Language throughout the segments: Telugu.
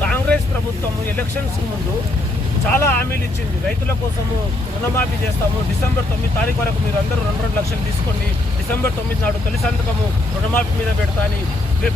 కాంగ్రెస్ ప్రభుత్వం ఎలక్షన్స్ ముందు చాలా హామీలు ఇచ్చింది. రైతుల కోసము రుణమాఫీ చేస్తాము. డిసెంబర్ తొమ్మిది తారీఖు వరకు మీరు అందరూ రెండు రెండు లక్షలు తీసుకోండి. డిసెంబర్ తొమ్మిది నాడు తొలి సంతకము రుణమాఫీ మీద పెడతాని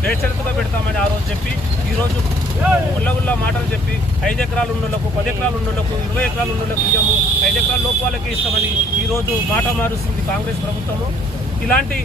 బేచరితగా పెడతామని ఆ రోజు చెప్పి ఈరోజు రోజు ఉల్లగుల్ల మాటలు చెప్పి ఐదు ఎకరాలు ఉన్నోళ్ళకు పది ఎకరాలు ఉన్నోళ్ళకు ఇరవై ఎకరాలు ఉన్నోళ్ళకు ఇయ్యము ఐదు ఎకరాల లోపు వాళ్ళకి ఇస్తామని ఈరోజు మాట మారుస్తుంది కాంగ్రెస్ ప్రభుత్వము. ఇలాంటి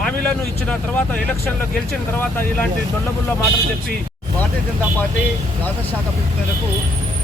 హామీలను ఇచ్చిన తర్వాత ఎలక్షన్లో గెలిచిన తర్వాత ఇలాంటి దొల్లబుల్ల మాటలు చెప్పి భారతీయ జనతా పార్టీ రాష్ట్ర శాఖ పిలుపు మేరకు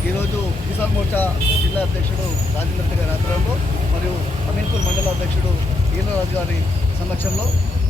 ఈరోజు కిసాన్ మోర్చా జిల్లా అధ్యక్షుడు రాజేంద్ర రెడ్డి గారి ఆధ్వర్యంలో మరియు అమీన్పూర్ మండల అధ్యక్షుడు ఈలరాజు గారి సమక్షంలో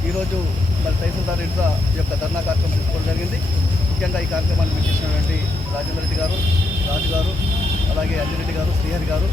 ఈరోజు మరి తహసీల్దార్ ఇంట్లో ఈ యొక్క ధర్నా కార్యక్రమం తీసుకోవడం జరిగింది. ముఖ్యంగా ఈ కార్యక్రమాన్ని విచ్చేసినటువంటి రాజేంద్ర రెడ్డి గారు రాజు గారు అలాగే అంజిరెడ్డి గారు శ్రీహరి గారు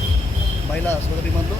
మహిళా సోదరిమణులు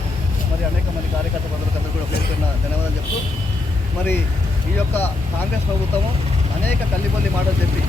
మరి అనేక మంది కార్యకర్త ప్రజలకు కూడా పేరుకున్న ధన్యవాదాలు చెప్తూ మరి ఈ యొక్క కాంగ్రెస్ ప్రభుత్వము అనేక తల్లిపల్లి మాటలు చెప్పి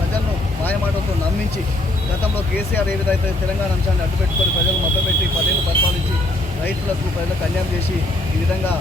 ప్రజలను మాయమాటలతో నమ్మించి గతంలో కేసీఆర్ ఏ విధంగా అయితే తెలంగాణ అంశాన్ని అడ్డుపెట్టుకొని ప్రజలు మభ్యపెట్టి పదేళ్ళు పరిపాలించి రైతులకు ప్రజలకు అన్యాయం చేసి ఈ విధంగా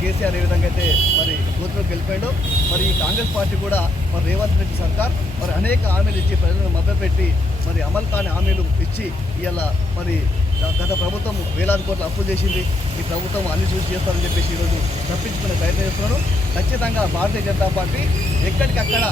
కేసీఆర్ ఏ విధంగా అయితే మరి గోతులోకి వెళ్ళిపోయాడో మరి ఈ కాంగ్రెస్ పార్టీ కూడా మరి రేవంత్ రెడ్డి సర్కార్ మరి అనేక హామీలు ఇచ్చి ప్రజలను మభ్యపెట్టి మరి అమలు కాని హామీలు ఇచ్చి ఇవాళ మరి గత ప్రభుత్వం వేలాది కోట్లు అప్పులు చేసింది. ఈ ప్రభుత్వం అన్ని చూసి చేస్తారని చెప్పేసి ఈరోజు తప్పించుకునే ప్రయత్నం చేస్తున్నారు ఖచ్చితంగా భారతీయ జనతా పార్టీ ఎక్కడికక్కడ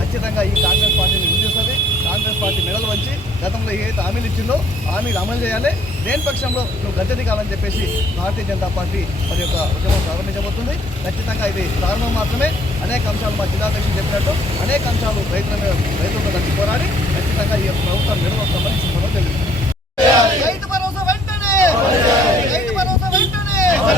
ఖచ్చితంగా ఈ కాంగ్రెస్ పార్టీని నిలిచేస్తుంది కాంగ్రెస్ పార్టీ మెడలు వచ్చి గతంలో ఏదైతే హామీలు ఇచ్చిందో హామీలు అమలు చేయాలి. లేని పక్షంలో నువ్వు గద్దెది కావాలని చెప్పేసి భారతీయ జనతా పార్టీ మరి యొక్క ఉద్యమం ప్రారంభించబోతుంది. ఖచ్చితంగా ఇది ప్రారంభం మాత్రమే. అనేక అంశాలు మా జిల్లాధ్యక్షులు చెప్పినట్టు అనేక అంశాలు రైతుల మీద రైతులతో కలిసి పోరాడి ఖచ్చితంగా ఈ ప్రభుత్వం మెడలు వస్తామని సందర్భంగా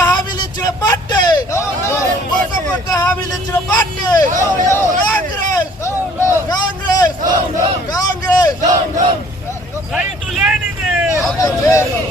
the heavy litter of party. We support the heavy litter of party. Congress. Congress. Congress. Congress. Right to Lenin.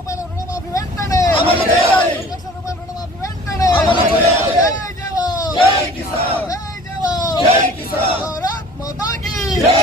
రూపాయల రుణమాఫీ వెంటనే. అమలు చేయాలి. రెండు లక్షల రూపాయల రుణమాఫీ వెంటనే. అమలు చేయాలి. జై జవాన్. జై కిసాన్. జై జవాన్. జై కిసాన్. భారత్ మాతా కీ జై.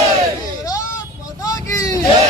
భారత్ మాతా కీ జై.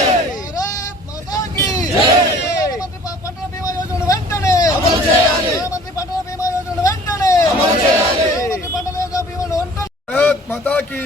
భారత్ మాతా కీ జై. ప్రధానమంత్రి ప- పంటల బీమా యోజన వెంటనే. అమలు చేయాలి. ప్రధానమంత్రి పంటల బీమా యోజన వెంటనే. అమలు చేయాలి. ప్రధానమంత్రి పంటల యోజన బీమా వెంటనే. భారత్ మాతా కీ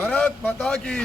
భారత్ మాతా కీ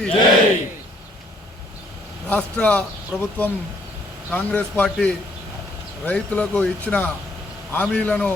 రాష్ట్ర ప్రభుత్వం కాంగ్రెస్ పార్టీ రైతులకు ఇచ్చిన హామీలను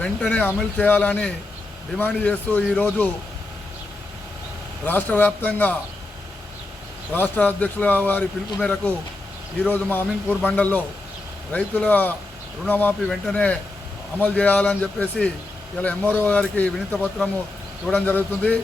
వెంటనే అమలు చేయాలని డిమాండ్ చేస్తూ ఈరోజు రాష్ట్ర వ్యాప్తంగా రాష్ట్ర అధ్యక్షుల వారి పిలుపు మేరకు ఈరోజు మా అమీన్పూర్ మండల్లో రైతుల రుణమాఫీ వెంటనే అమలు చేయాలని చెప్పేసి ఇలా ఎంఆర్ఓ గారికి వినతి పత్రము ఇవ్వడం జరుగుతుంది.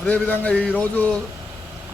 అదేవిధంగా ఈరోజు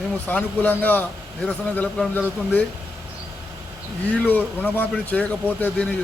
మేము సానుకూలంగా నిరసన తెలపడం జరుగుతుంది. వీళ్ళు రుణమాఫీని చేయకపోతే దీని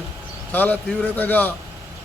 చాలా తీవ్రతగా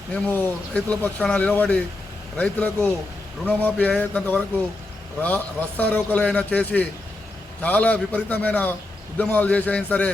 మేము రైతుల పక్షాన నిలబడి రైతులకు రుణమాఫీ అయ్యేంత వరకు రా రస్తారోకలైనా చేసి చాలా విపరీతమైన ఉద్యమాలు చేసైనా సరే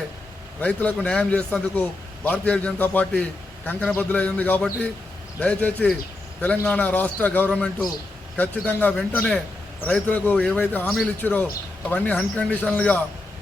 రైతులకు న్యాయం చేసేందుకు భారతీయ జనతా పార్టీ కంకణబద్దులై కాబట్టి దయచేసి తెలంగాణ రాష్ట్ర గవర్నమెంటు ఖచ్చితంగా వెంటనే రైతులకు ఏవైతే హామీలు ఇచ్చారో అవన్నీ అన్కండిషనల్గా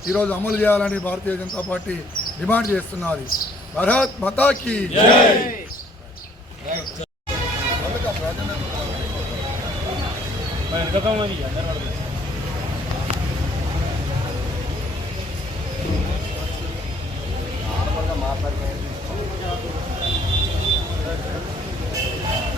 ఈరోజు అమలు చేయాలని భారతీయ జనతా పార్టీ డిమాండ్ చేస్తున్నది. భారత్ మతాకి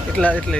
ఇట్లా ఇట్లా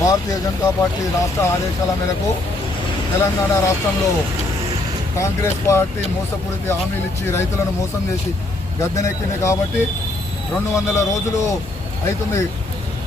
భారతీయ జనతా పార్టీ రాష్ట్ర ఆదేశాల మేరకు తెలంగాణ రాష్ట్రంలో కాంగ్రెస్ పార్టీ మోసపూరిత హామీలు ఇచ్చి రైతులను మోసం చేసి గద్దెనెక్కింది కాబట్టి రెండు వందల రోజులు అవుతుంది.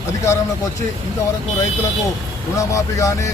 అధికారంలోకి వచ్చి ఇంతవరకు రైతులకు రుణమాఫీ కానీ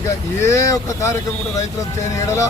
ఇక ఏ ఒక్క కార్యక్రమం కూడా రైతులకు చేయని ఎడల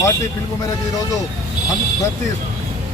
పార్టీ పిలుపు మేరకు ఈరోజు ప్రతి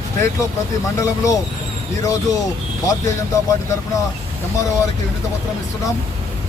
స్టేట్లో ప్రతి మండలంలో ఈరోజు భారతీయ జనతా పార్టీ తరఫున ఎంఆర్ఓ వారికి వినతి పత్రం ఇస్తున్నాం.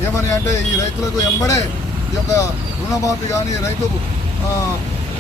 ఏమని అంటే ఈ రైతులకు ఎంబడే ఈ యొక్క రుణమాఫీ కానీ రైతు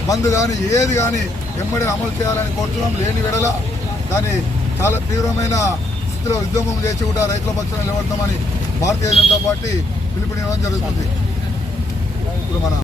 బంద్ కానీ ఏది కానీ ఎంబడే అమలు చేయాలని కోరుతున్నాం లేని విడల దాన్ని చాలా తీవ్రమైన స్థితిలో ఉద్యమం చేసి కూడా రైతుల పక్షాన నిలబడతామని భారతీయ జనతా పార్టీ పిలుపునివ్వడం జరుగుతుంది. ఇప్పుడు మన